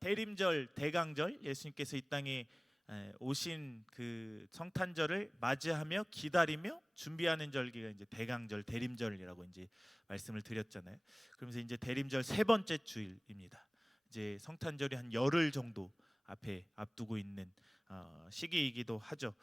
대림절, 대강절 예수님께서 이 땅에 에, 오신 그 성탄절을 맞이하며 기다리며 준비하는 절기가 이제 대강절, 대림절이라고 이제 말씀을 드렸잖아요. 그러면서 이제 대림절 세 번째 주일입니다. 이제 성탄절이 한 열흘 정도 앞에 앞두고 있는 어, 시기이기도 하죠.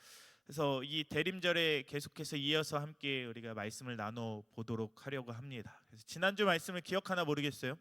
그래서 이 대림절에 계속해서 이어서 함께 우리가 말씀을 나눠 보도록 하려고 합니다. 그래서 지난주 말씀을 기억하나 모르겠어요.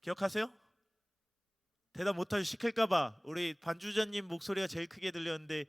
기억하세요? 대답 못하고 시킬까봐 우리 반주자님 목소리가 제일 크게 들렸는데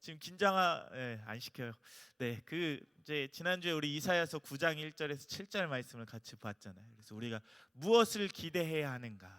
지금 긴장하 예, 안 시켜요. 네, 그 이제 지난주에 우리 이사야서 9장 1절에서 7절 말씀을 같이 봤잖아요. 그래서 우리가 무엇을 기대해야 하는가?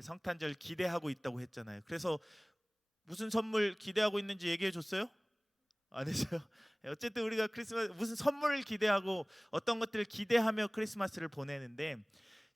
성탄절 기대하고 있다고 했잖아요. 그래서 무슨 선물 기대하고 있는지 얘기해 줬어요? 안 했어요. 예, 어쨌든 우리가 크리스마스 무슨 선물을 기대하고 어떤 것들을 기대하며 크리스마스를 보내는데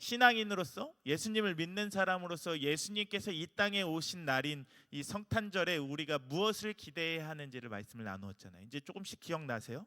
신앙인으로서 예수님을 믿는 사람으로서 예수님께서 이 땅에 오신 날인 이 성탄절에 우리가 무엇을 기대해야 하는지를 말씀을 나누었잖아요. 이제 조금씩 기억나세요?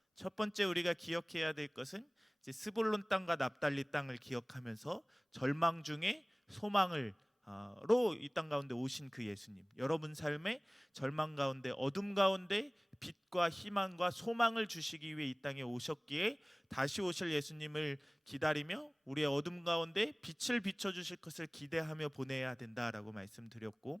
첫 번째 우리가 기억해야 될 것은 이제 스불론 땅과 납달리 땅을 기억하면서 절망 중에 소망을 어, 로이 땅 가운데 오신 그 예수님 여러분 삶에 절망 가운데 어둠 가운데 빛과 희망과 소망을 주시기 위해 이 땅에 오셨기에 다시 오실 예수님을 기다리며 우리의 어둠 가운데 빛을 비춰 주실 것을 기대하며 보내야 된다라고 말씀드렸고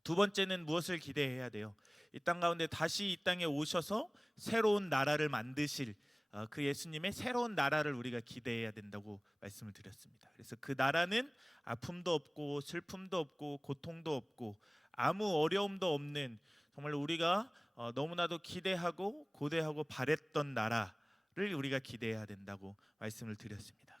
두 번째는 무엇을 기대해야 돼요? 이 땅 가운데 다시 이 땅에 오셔서 새로운 나라를 만드실 어, 그 예수님의 새로운 나라를 우리가 기대해야 된다고 말씀을 드렸습니다. 그래서 그 나라는 아픔도 없고 슬픔도 없고 고통도 없고 아무 어려움도 없는 정말 우리가 어, 너무나도 기대하고 고대하고 바랬던 나라를 우리가 기대해야 된다고 말씀을 드렸습니다.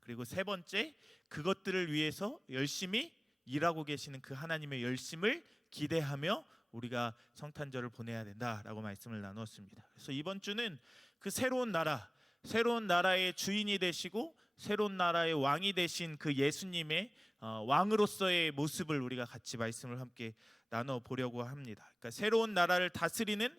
그리고 세 번째 그것들을 위해서 열심히 일하고 계시는 그 하나님의 열심을 기대하며 우리가 성탄절을 보내야 된다라고 말씀을 나누었습니다. 그래서 이번 주는 그 새로운 나라, 새로운 나라의 주인이 되시고 새로운 나라의 왕이 되신 그 예수님의 어, 왕으로서의 모습을 우리가 같이 말씀을 함께 나눠 보려고 합니다. 그러니까 새로운 나라를 다스리는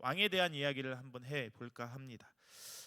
왕에 대한 이야기를 한번 해 볼까 합니다.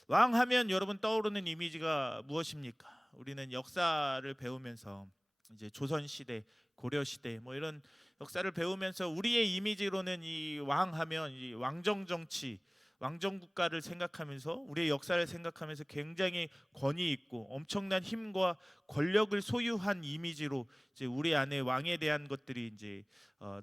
왕 하면 여러분 떠오르는 이미지가 무엇입니까? 우리는 역사를 배우면서 이제 조선 시대, 고려 시대 뭐 이런 역사를 배우면서 우리의 이미지로는 이 왕 하면 이 왕정 정치 왕정 국가를 생각하면서 우리의 역사를 생각하면서 굉장히 권위 있고 엄청난 힘과 권력을 소유한 이미지로 이제 우리 안에 왕에 대한 것들이 이제 어,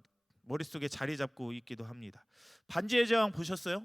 머릿속에 자리 잡고 있기도 합니다. 반지의 제왕 보셨어요?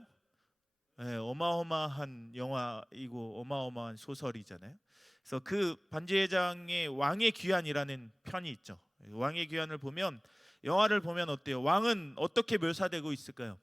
네, 어마어마한 영화이고 어마어마한 소설이잖아요. 그래서 그 반지의 제왕의 왕의 귀환이라는 편이 있죠. 왕의 귀환을 보면 영화를 보면 어때요? 왕은 어떻게 묘사되고 있을까요?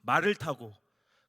말을 타고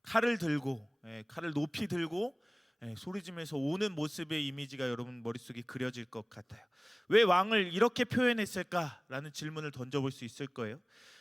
칼을 들고 예, 칼을 높이 들고 예, 소리지면서 오는 모습의 이미지가 여러분 머릿속에 그려질 것 같아요. 왜 왕을 이렇게 표현했을까라는 질문을 던져볼 수 있을 거예요.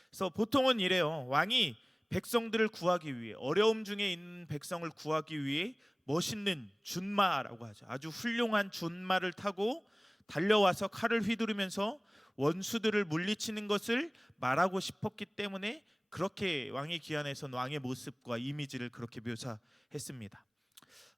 그래서 보통은 이래요. 왕이 백성들을 구하기 위해 어려움 중에 있는 백성을 구하기 위해 멋있는 준마라고 하죠. 아주 훌륭한 준마를 타고 달려와서 칼을 휘두르면서 원수들을 물리치는 것을 말하고 싶었기 때문에 그렇게 왕의 귀환에선 왕의 모습과 이미지를 그렇게 묘사했습니다.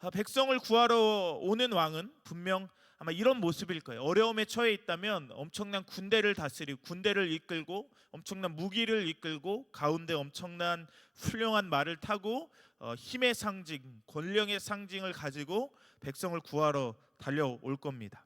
아, 백성을 구하러 오는 왕은 분명 아마 이런 모습일 거예요. 어려움에 처해 있다면 엄청난 군대를 다스리고 군대를 이끌고 엄청난 무기를 이끌고 가운데 엄청난 훌륭한 말을 타고 어, 힘의 상징, 권력의 상징을 가지고 백성을 구하러 달려올 겁니다.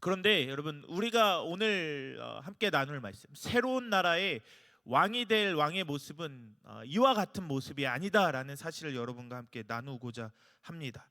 그런데 여러분 우리가 오늘 어, 함께 나눌 말씀 새로운 나라의 왕이 될 왕의 모습은 어, 이와 같은 모습이 아니다라는 사실을 여러분과 함께 나누고자 합니다.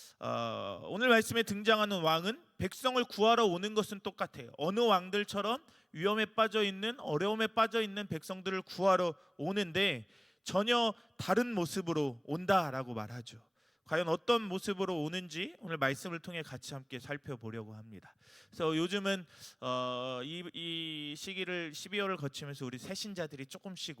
어, 오늘 말씀에 등장하는 왕은 백성을 구하러 오는 것은 똑같아요. 어느 왕들처럼 위험에 빠져 있는 어려움에 빠져 있는 백성들을 구하러 오는데 전혀 다른 모습으로 온다라고 말하죠. 과연 어떤 모습으로 오는지 오늘 말씀을 통해 같이 함께 살펴보려고 합니다. 그래서 요즘은 어, 이, 이 시기를 12월을 거치면서 우리 새신자들이 조금씩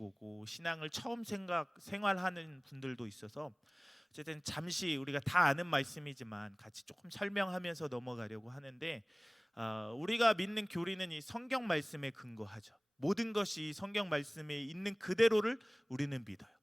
오고 신앙을 처음 생각 생활하는 분들도 있어서 어쨌든 잠시 우리가 다 아는 말씀이지만 같이 조금 설명하면서 넘어가려고 하는데 어, 우리가 믿는 교리는 이 성경 말씀에 근거하죠. 모든 것이 성경 말씀에 있는 그대로를 우리는 믿어요.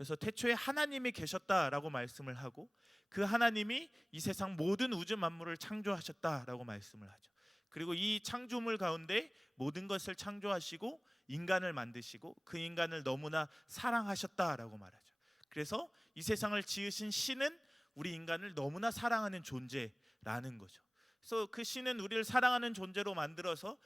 그래서 태초에 하나님이 계셨다라고 말씀을 하고 그 하나님이 이 세상 모든 우주 만물을 창조하셨다라고 말씀을 하죠. 그리고 이 창조물 가운데 모든 것을 창조하시고 인간을 만드시고 그 인간을 너무나 사랑하셨다라고 말하죠. 그래서 이 세상을 지으신 신은 우리 인간을 너무나 사랑하는 존재라는 거죠. 그래서 그 신은 우리를 사랑하는 존재로 만들어서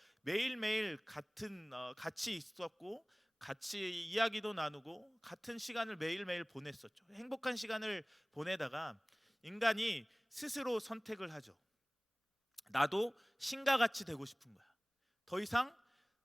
매일매일 같은 어, 같이 있었고 같이 이야기도 나누고 같은 시간을 매일매일 보냈었죠. 행복한 시간을 보내다가 인간이 스스로 선택을 하죠. 나도 신과 같이 되고 싶은 거야. 더 이상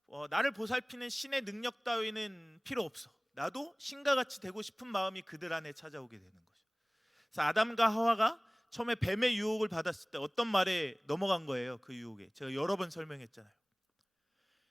어, 나를 보살피는 신의 능력 따위는 필요 없어. 나도 신과 같이 되고 싶은 마음이 그들 안에 찾아오게 되는 거죠. 그래서 아담과 하와가 처음에 뱀의 유혹을 받았을 때 어떤 말에 넘어간 거예요? 그 유혹에 제가 여러 번 설명했잖아요.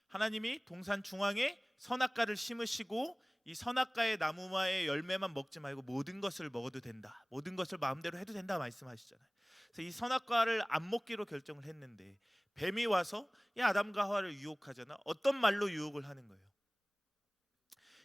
하나님이 동산 중앙에 선악과를 심으시고 이 선악과의 나무마의 열매만 먹지 말고 모든 것을 먹어도 된다. 모든 것을 마음대로 해도 된다 말씀하시잖아요. 그래서 이 선악과를 안 먹기로 결정을 했는데 뱀이 와서 이 아담과 하와를 유혹하잖아. 어떤 말로 유혹을 하는 거예요?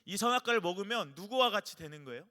이 선악과를 먹으면 누구와 같이 되는 거예요?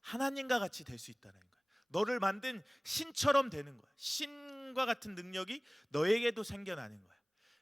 하나님과 같이 될 수 있다는 거예요. 너를 만든 신처럼 되는 거야. 신과 같은 능력이 너에게도 생겨나는 거야.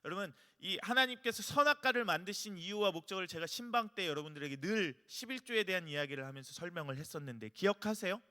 여러분 이 하나님께서 선악과를 만드신 이유와 목적을 제가 신방 때 여러분들에게 늘 11조에 대한 이야기를 하면서 설명을 했었는데 기억하세요?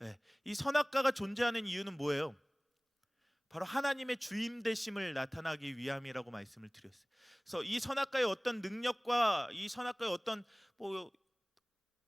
네. 이 선악과가 존재하는 이유는 뭐예요? 바로 하나님의 주임 되심을 나타나기 위함이라고 말씀을 드렸어요. 그래서 이 선악과의 어떤 능력과 이 선악과의 어떤 뭐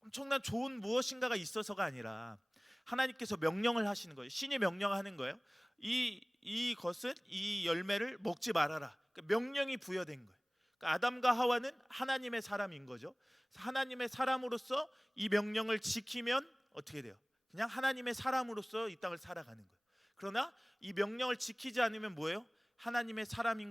엄청난 좋은 무엇인가가 있어서가 아니라 하나님께서 명령을 하시는 거예요. 신이 명령하는 거예요. 이 이것은 이 열매를 먹지 말아라. 그러니까 명령이 부여된 거예요. 그러니까 아담과 하와는 하나님의 사람인 거죠. 하나님의 사람으로서 이 명령을 지키면 어떻게 돼요? 그냥 하나님의 사람으로서 이 땅을 살아가는 거예요. 그러나 이 명령을 지키지 않으면 뭐예요? 하나님의 사람인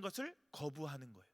것을 거부하는 거예요.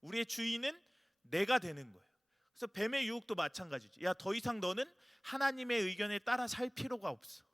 우리의 주인은 내가 되는 거예요. 그래서 뱀의 유혹도 마찬가지죠. 야, 더 이상 너는 하나님의 의견에 따라 살 필요가 없어.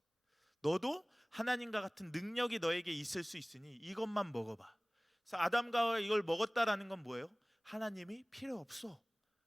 너도 하나님과 같은 능력이 너에게 있을 수 있으니 이것만 먹어봐. 그래서 아담과 이걸 먹었다라는 건 뭐예요? 하나님이 필요 없어.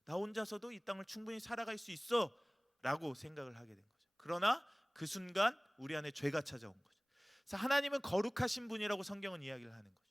나 혼자서도 이 땅을 충분히 살아갈 수 있어라고 생각을 하게 된 거죠. 그러나 그 순간 우리 안에 죄가 찾아온 거죠. 그래서 하나님은 거룩하신 분이라고 성경은 이야기를 하는 거죠.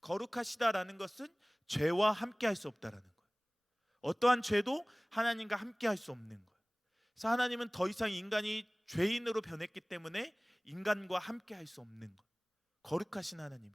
거룩하시다라는 것은 죄와 함께 할 수 없다라는 거예요. 어떠한 죄도 하나님과 함께 할 수 없는 거예요. 그래서 하나님은 더 이상 인간이 죄인으로 변했기 때문에 인간과 함께 할 수 없는 거예요. 거룩하신 하나님이.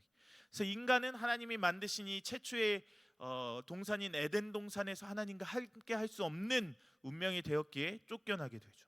그래서 인간은 하나님이 만드신 이 최초의 어, 동산인 에덴 동산에서 하나님과 함께 할 수 없는 운명이 되었기에 쫓겨나게 되죠.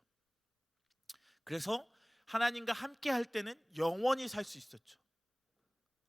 그래서 하나님과 함께 할 때는 영원히 살 수 있었죠.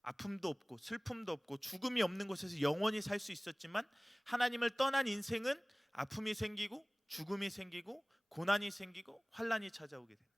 아픔도 없고 슬픔도 없고 죽음이 없는 곳에서 영원히 살 수 있었지만 하나님을 떠난 인생은 아픔이 생기고 죽음이 생기고 고난이 생기고 환란이 찾아오게 됩니다.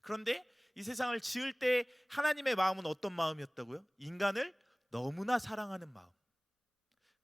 그런데 이 세상을 지을 때 하나님의 마음은 어떤 마음이었다고요? 인간을 너무나 사랑하는 마음.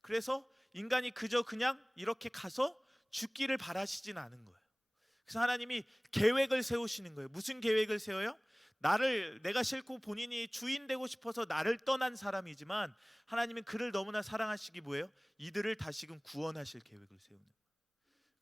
그래서 인간이 그저 그냥 이렇게 가서 죽기를 바라시진 않은 거예요. 그래서 하나님이 계획을 세우시는 거예요. 무슨 계획을 세워요? 나를 내가 싫고 본인이 주인 되고 싶어서 나를 떠난 사람이지만 하나님은 그를 너무나 사랑하시기 뭐예요? 이들을 다시금 구원하실 계획을 세우는.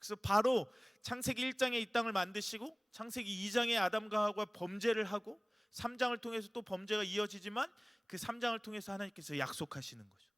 그래서 바로 창세기 1장에 이 땅을 만드시고 창세기 2장에 아담과 하와가 범죄를 하고 3장을 통해서 또 범죄가 이어지지만 그 3장을 통해서 하나님께서 약속하시는 거죠.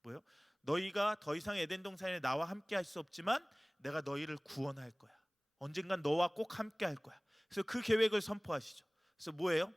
뭐요? 너희가 더 이상 에덴 동산에 나와 함께 할 수 없지만 내가 너희를 구원할 거야. 언젠간 너와 꼭 함께 할 거야. 그래서 그 계획을 선포하시죠. 그래서 뭐예요?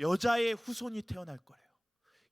여자의 후손이 태어날 거래요.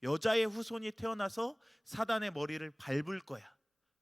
여자의 후손이 태어나서 사단의 머리를 밟을 거야.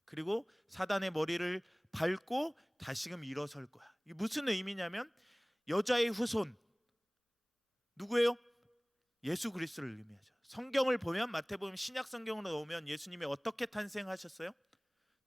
그리고 사단의 머리를 밟고 다시금 일어설 거야. 이게 무슨 의미냐면 여자의 후손 누구예요? 예수 그리스도를 의미하죠. 성경을 보면 마태복음 신약 성경으로 오면 예수님이 어떻게 탄생하셨어요?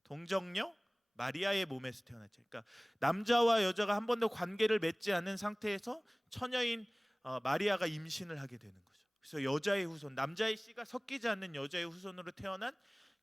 동정녀 마리아의 몸에서 태어났죠. 그러니까 남자와 여자가 한 번도 관계를 맺지 않은 상태에서 처녀인 어, 마리아가 임신을 하게 되는 거죠. 그래서 여자의 후손, 남자의 씨가 섞이지 않는 여자의 후손으로 태어난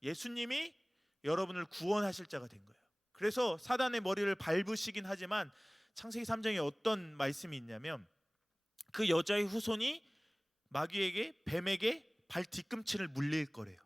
예수님이 여러분을 구원하실 자가 된 거예요. 그래서 사단의 머리를 밟으시긴 하지만 창세기 3장에 어떤 말씀이 있냐면 그 여자의 후손이 마귀에게 뱀에게 발 뒤꿈치를 물릴 거래요.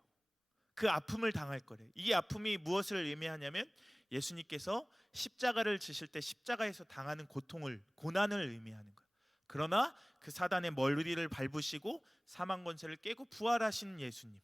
그 아픔을 당할 거래요. 이 아픔이 무엇을 의미하냐면 예수님께서 십자가를 지실 때 십자가에서 당하는 고통을 고난을 의미하는 거예요. 그러나 그 사단의 머리를 밟으시고 사망 권세를 깨고 부활하신 예수님.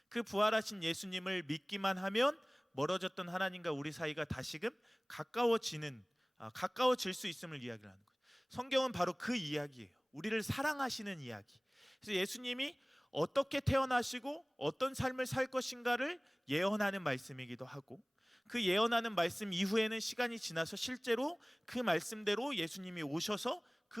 그 부활하신 예수님을 믿기만 하면 멀어졌던 하나님과 우리 사이가 다시금 가까워지는 아, 가까워질 수 있음을 이야기를 하는 거예요. 성경은 바로 그 이야기예요. 우리를 사랑하시는 이야기. 그래서 예수님이 어떻게 태어나시고 어떤 삶을 살 것인가를 예언하는 말씀이기도 하고 그 예언하는 말씀 이후에는 시간이 지나서 실제로 그 말씀대로 예수님이 오셔서 그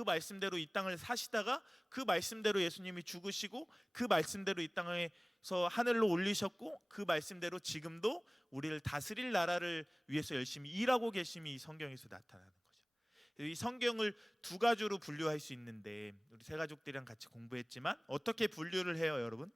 말씀대로 이 땅을 사시다가 그 말씀대로 예수님이 죽으시고 그 말씀대로 이 땅에 서 하늘로 올리셨고 그 말씀대로 지금도 우리를 다스릴 나라를 위해서 열심히 일하고 계심이 이 성경에서 나타나는 거죠. 이 성경을 두 가지로 분류할 수 있는데 우리 세 가족들이랑 같이 공부했지만 어떻게 분류를 해요, 여러분?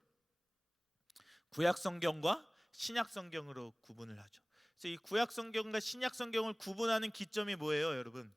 구약 성경과 신약 성경으로 구분을 하죠. 그래서 이 구약 성경과 신약 성경을 구분하는 기점이 뭐예요, 여러분?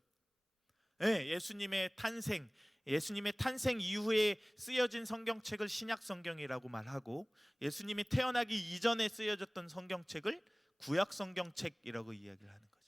네, 예수님의 탄생, 예수님의 탄생 이후에 쓰여진 성경책을 신약 성경이라고 말하고 예수님이 태어나기 이전에 쓰여졌던 성경책을 구약 성경책이라고 이야기를 하는 거죠.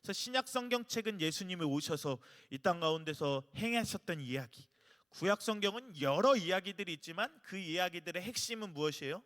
그래서 신약 성경책은 예수님이 오셔서 이 땅 가운데서 행하셨던 이야기. 구약 성경은 여러 이야기들이 있지만 그 이야기들의 핵심은 무엇이에요?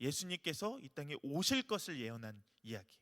예수님께서 이 땅에 오실 것을 예언한 이야기.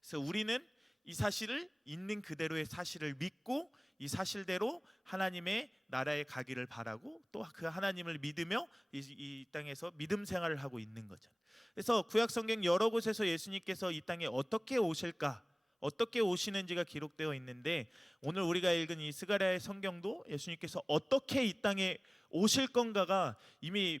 그래서 우리는 이 사실을 있는 그대로의 사실을 믿고 이 사실대로 하나님의 나라에 가기를 바라고 또 그 하나님을 믿으며 이, 이 땅에서 믿음 생활을 하고 있는 거죠. 그래서 구약 성경 여러 곳에서 예수님께서 이 땅에 어떻게 오실까 어떻게 오시는지가 기록되어 있는데 오늘 우리가 읽은 이 스가랴의 성경도 예수님께서 어떻게 이 땅에 오실 건가가 이미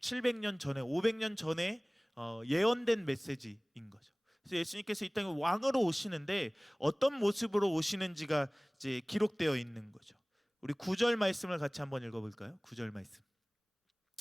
700년 전에 500년 전에 어, 예언된 메시지인 거죠. 그래서 예수님께서 이 땅에 왕으로 오시는데 어떤 모습으로 오시는지가 이제 기록되어 있는 거죠. 우리 구절 말씀을 같이 한번 읽어볼까요? 구절 말씀.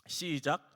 시작.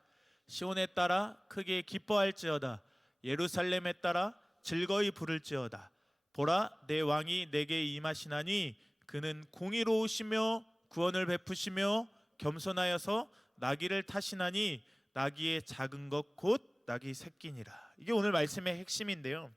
시온에 따라 크게 기뻐할지어다. 예루살렘에 따라 즐거이 부를지어다. 보라 내 왕이 내게 임하시나니 그는 공의로우시며 구원을 베푸시며 겸손하여서 나귀를 타시나니 나귀의 작은 것 곧 나귀 새끼니라. 이게 오늘 말씀의 핵심인데요.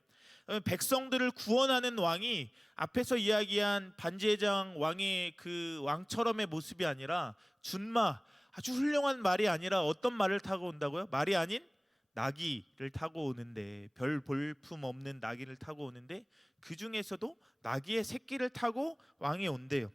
어, 백성들을 구원하는 왕이 앞에서 이야기한 반지의장 왕의 그 왕처럼의 모습이 아니라 준마 아주 훌륭한 말이 아니라 어떤 말을 타고 온다고요? 말이 아닌 나귀를 타고 오는데 별 볼품 없는 나귀를 타고 오는데 그 중에서도 나귀의 새끼를 타고 왕이 온대요.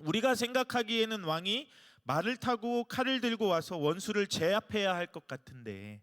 우리가 생각하기에는 왕이 말을 타고 칼을 들고 와서 원수를 제압해야 할 것 같은데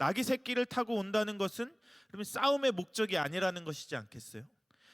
나귀 새끼를 타고 온다는 것은 그러면 싸움의 목적이 아니라는 것이지 않겠어요?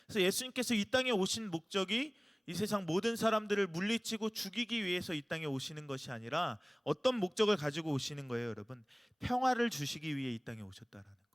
그래서 예수님께서 이 땅에 오신 목적이 이 세상 모든 사람들을 물리치고 죽이기 위해서 이 땅에 오시는 것이 아니라 어떤 목적을 가지고 오시는 거예요, 여러분? 평화를 주시기 위해 이 땅에 오셨다라는 거예요.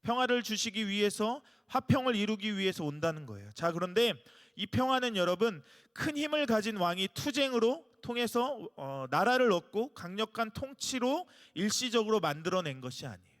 평화를 주시기 위해서 화평을 이루기 위해서 온다는 거예요. 자, 그런데 이 평화는 여러분 큰 힘을 가진 왕이 투쟁으로 통해서 어, 나라를 얻고 강력한 통치로 일시적으로 만들어낸 것이 아니에요.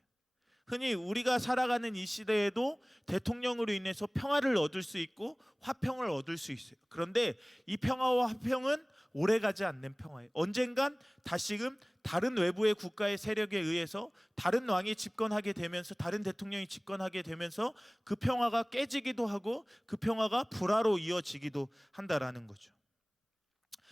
흔히 우리가 살아가는 이 시대에도 대통령으로 인해서 평화를 얻을 수 있고 화평을 얻을 수 있어요. 그런데 이 평화와 화평은 오래가지 않는 평화예요. 언젠간 다시금 다른 외부의 국가의 세력에 의해서 다른 왕이 집권하게 되면서 다른 대통령이 집권하게 되면서 그 평화가 깨지기도 하고 그 평화가 불화로 이어지기도 한다라는 거죠.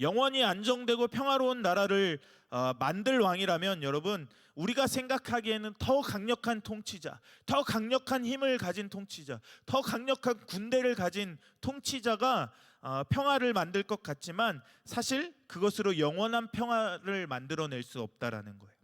영원히 안정되고 평화로운 나라를 어, 만들 왕이라면 여러분 우리가 생각하기에는 더 강력한 통치자, 더 강력한 힘을 가진 통치자, 더 강력한 군대를 가진 통치자가 어, 평화를 만들 것 같지만 사실 그것으로 영원한 평화를 만들어낼 수 없다라는 거예요.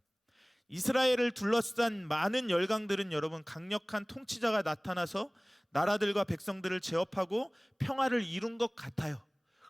이스라엘을 둘러싼 많은 열강들은 여러분 강력한 통치자가 나타나서 나라들과 백성들을 제압하고 평화를 이룬 것 같아요.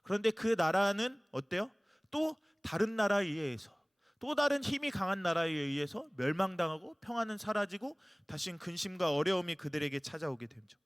그런데 그 나라는 어때요? 또 다른 나라에 의해서 또 다른 힘이 강한 나라에 의해서 멸망당하고 평화는 사라지고 다신 근심과 어려움이 그들에게 찾아오게 되죠.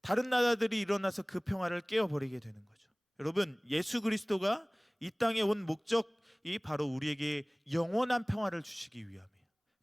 다른 나라들이 일어나서 그 평화를 깨어버리게 되는 거죠. 여러분 예수 그리스도가 이 땅에 온 목적이 바로 우리에게 영원한 평화를 주시기 위함이에요.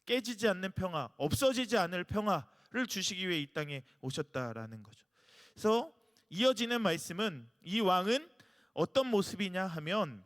깨지지 않는 평화, 없어지지 않을 평화를 주시기 위해 이 땅에 오셨다라는 거죠. 그래서 이어지는 말씀은 이 왕은 어떤 모습이냐 하면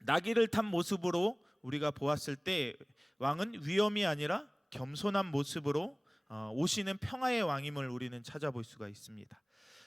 나귀를 탄 모습으로 우리가 보았을 때 왕은 위험이 아니라 겸손한 모습으로 어, 오시는 평화의 왕임을 우리는 찾아볼 수가 있습니다.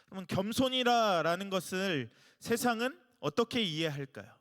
그러면 겸손이라라는 것을 세상은 어떻게 이해할까요?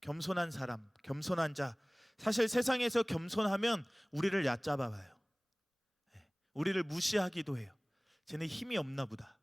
겸손한 사람, 겸손한 자. 사실 세상에서 겸손하면 우리를 얕잡아봐요. 예, 우리를 무시하기도 해요. 쟤는 힘이 없나 보다.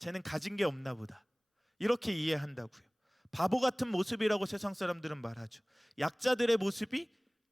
쟤는 가진 게 없나 보다. 이렇게 이해한다고요. 바보 같은 모습이라고 세상 사람들은 말하죠. 약자들의 모습이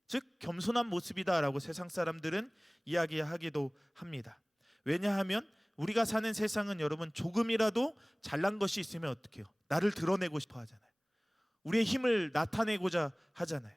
즉 겸손한 모습이다라고 세상 사람들은 이야기하기도 합니다. 왜냐하면 우리가 사는 세상은 여러분 조금이라도 잘난 것이 있으면 어떡해요? 나를 드러내고 싶어 하잖아요. 우리의 힘을 나타내고자 하잖아요.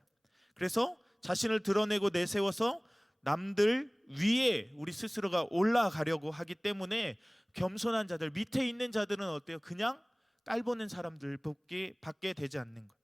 그래서 자신을 드러내고 내세워서 남들 위에 우리 스스로가 올라가려고 하기 때문에 겸손한 자들 밑에 있는 자들은 어때요? 그냥 깔보는 사람들 밖에 받게 되지 않는 거예요.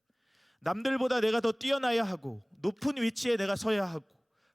남들보다 내가 더 뛰어나야 하고 높은 위치에 내가 서야 하고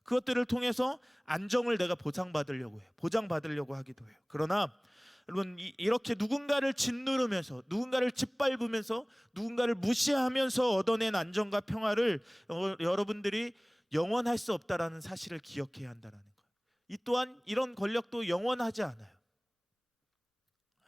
그것들을 통해서 안정을 내가 보장받으려고 해요. 보장받으려고 하기도 해요. 그러나 여러분 이- 이렇게 누군가를 짓누르면서 누군가를 짓밟으면서 누군가를 무시하면서 얻어낸 안정과 평화를 어, 여러분들이 영원할 수 없다라는 사실을 기억해야 한다라는 거예요. 이 또한 이런 권력도 영원하지 않아요.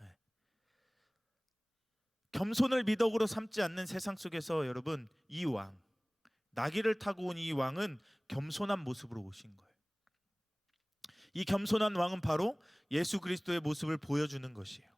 네. 겸손을 미덕으로 삼지 않는 세상 속에서 여러분 이 왕, 나귀를 타고 온 이 왕은 겸손한 모습으로 오신 거예요. 이 겸손한 왕은 바로 예수 그리스도의 모습을 보여주는 것이에요.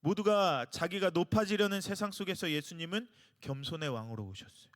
모두가 자기가 높아지려는 세상 속에서 예수님은 겸손의 왕으로 오셨어요.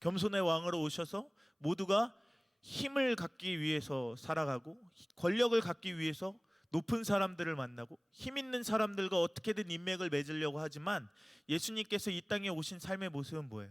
겸손의 왕으로 오셔서 모두가 힘을 갖기 위해서 살아가고 권력을 갖기 위해서 높은 사람들을 만나고 힘 있는 사람들과 어떻게든 인맥을 맺으려고 하지만 예수님께서 이 땅에 오신 삶의 모습은 뭐예요?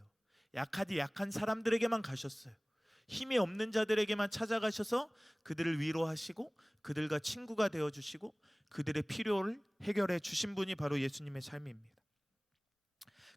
약하디 약한 사람들에게만 가셨어요. 힘이 없는 자들에게만 찾아가셔서 그들을 위로하시고 그들과 친구가 되어 주시고 그들의 필요를 해결해 주신 분이 바로 예수님의 삶입니다.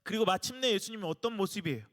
그리고 마침내 예수님은 어떤 모습이에요?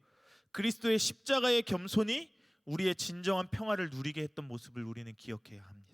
그리스도의 십자가의 겸손이 우리의 진정한 평화를 누리게 했던 모습을 우리는 기억해야 합니다.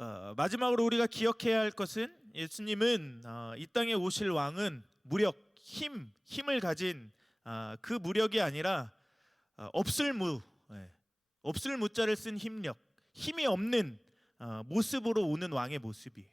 어, 마지막으로 우리가 기억해야 할 것은 예수님은 어, 이 땅에 오실 왕은 무력, 힘, 힘을 가진 아, 그 무력이 아니라 어, 없을 무, 예, 없을 무자를 쓴 힘력, 힘이 없는 어, 모습으로 오는 왕의 모습이에요.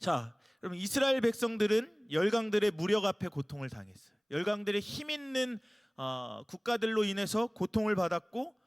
자, 여러분 이스라엘 백성들은 열강들의 무력 앞에 고통을 당했어요. 열강들의 힘 있는 어, 국가들로 인해서 고통을 받았고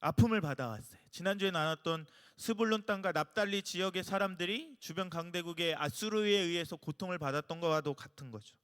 아픔을 받아왔어요. 지난주에 나눴던 스불론 땅과 납달리 지역의 사람들이 주변 강대국의 아수르에 의해서 고통을 받았던 것과도 같은 거죠.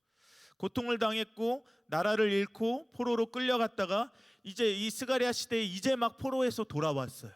고통을 당했고 나라를 잃고 포로로 끌려갔다가 이제 이 스가랴 시대에 이제 막 포로에서 돌아왔어요.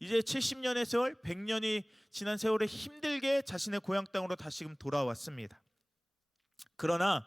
이제 70년의 세월, 100년이 지난 세월에 힘들게 자신의 고향 땅으로 다시금 돌아왔습니다. 그러나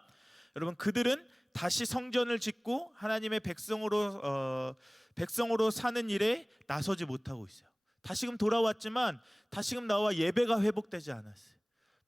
여러분 그들은 다시 성전을 짓고 하나님의 백성으로 어, 백성으로 사는 일에 나서지 못하고 있어요. 다시금 돌아왔지만 다시금 나와 예배가 회복되지 않았어요.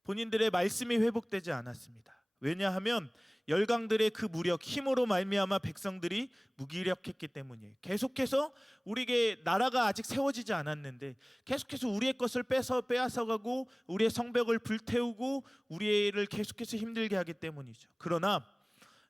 본인들의 말씀이 회복되지 않았습니다. 왜냐하면 열강들의 그 무력 힘으로 말미암아 백성들이 무기력했기 때문이에요. 계속해서 우리에게 나라가 아직 세워지지 않았는데 계속해서 우리의 것을 뺏어 빼앗아가고 우리의 성벽을 불태우고 우리를 계속해서 힘들게 하기 때문이죠. 그러나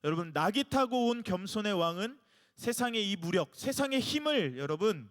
여러분 낙이 타고 온 겸손의 왕은 세상의 이 무력, 세상의 힘을 여러분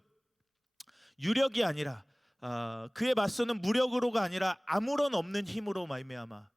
유력이 아니라 아, 그에 맞서는 무력으로가 아니라 아무런 없는 힘으로 말미암아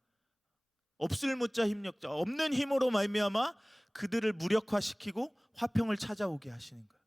없을 무자 힘력자 없는 힘으로 말미암아 그들을 무력화시키고 화평을 찾아오게 하시는 거예요.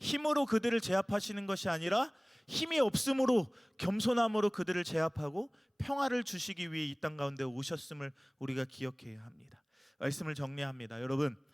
힘으로 그들을 제압하시는 것이 아니라 힘이 없음으로 겸손함으로 그들을 제압하고 평화를 주시기 위해 이 땅 가운데 오셨음을 우리가 기억해야 합니다. 말씀을 정리합니다. 여러분 어,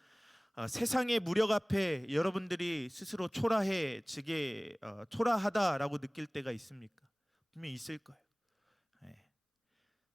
세상의 무력 앞에 여러분들이 스스로 초라해지게 어, 초라하다라고 느낄 때가 있습니까? 분명히 있을 거예요. 예.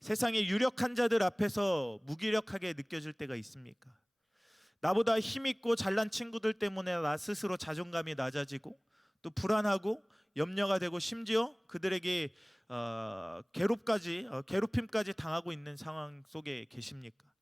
세상의 유력한 자들 앞에서 무기력하게 느껴질 때가 있습니까? 나보다 힘 있고 잘난 친구들 때문에 나 스스로 자존감이 낮아지고 또 불안하고 염려가 되고 심지어 그들에게 어, 괴롭까지 어, 괴롭힘까지 당하고 있는 상황 속에 계십니까?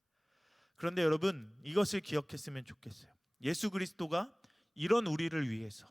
그런데 여러분 이것을 기억했으면 좋겠어요. 예수 그리스도가 이런 우리를 위해서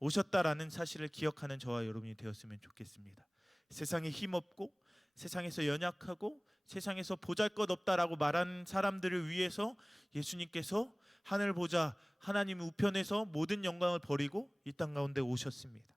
오셨다라는 사실을 기억하는 저와 여러분이 되었으면 좋겠습니다. 세상에 힘없고 세상에서 연약하고 세상에서 보잘것없다라고 말하는 사람들을 위해서 예수님께서 하늘 보자 하나님 우편에서 모든 영광을 버리고 이 땅 가운데 오셨습니다.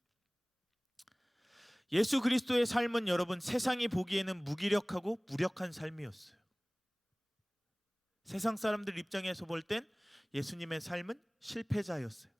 예수 그리스도의 삶은 여러분 세상이 보기에는 무기력하고 무력한 삶이었어요. 세상 사람들 입장에서 볼 땐 예수님의 삶은 실패자였어요.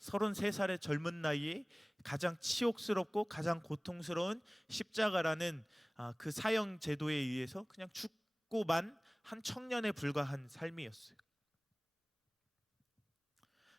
33살의 젊은 나이에 가장 치욕스럽고 가장 고통스러운 십자가라는 아, 그 사형 제도에 의해서 그냥 죽고만 한 청년에 불과한 삶이었어요.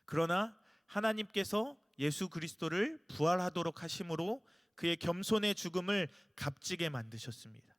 그러나 하나님께서 예수 그리스도를 부활하도록 하심으로 그의 겸손의 죽음을 값지게 만드셨습니다.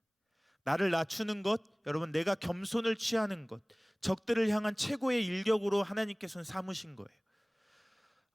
나를 낮추는 것, 여러분 내가 겸손을 취하는 것, 적들을 향한 최고의 일격으로 하나님께서는 삼으신 거예요.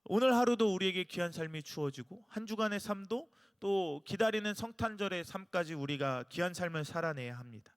오늘 하루도 우리에게 귀한 삶이 주어지고 한 주간의 삶도 또 기다리는 성탄절의 삶까지 우리가 귀한 삶을 살아내야 합니다.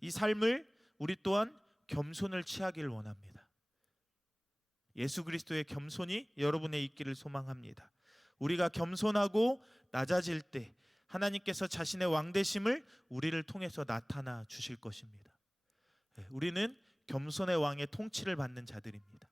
이 삶을 우리 또한 겸손을 취하길 원합니다. 예수 그리스도의 겸손이 여러분의 있기를 소망합니다. 우리가 겸손하고 낮아질 때 하나님께서 자신의 왕대심을 우리를 통해서 나타나 주실 것입니다. 예, 우리는 겸손의 왕의 통치를 받는 자들입니다.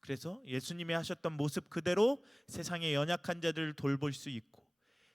그래서 예수님이 하셨던 모습 그대로 세상의 연약한 자들을 돌볼 수 있고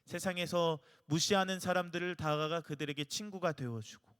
세상에서 무시하는 사람들을 다가가 그들에게 친구가 되어주고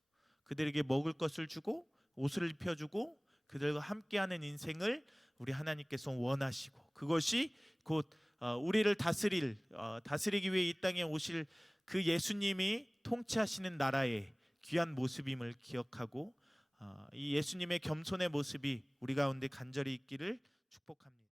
그들에게 먹을 것을 주고 옷을 입혀주고 그들과 함께하는 인생을 우리 하나님께서 원하시고 그것이 곧 어, 우리를 다스릴 어, 다스리기 위해 이 땅에 오실 그 예수님이 통치하시는 나라의 귀한 모습임을 기억하고 어, 이 예수님의 겸손의 모습이 우리 가운데 간절히 있기를 축복합니다.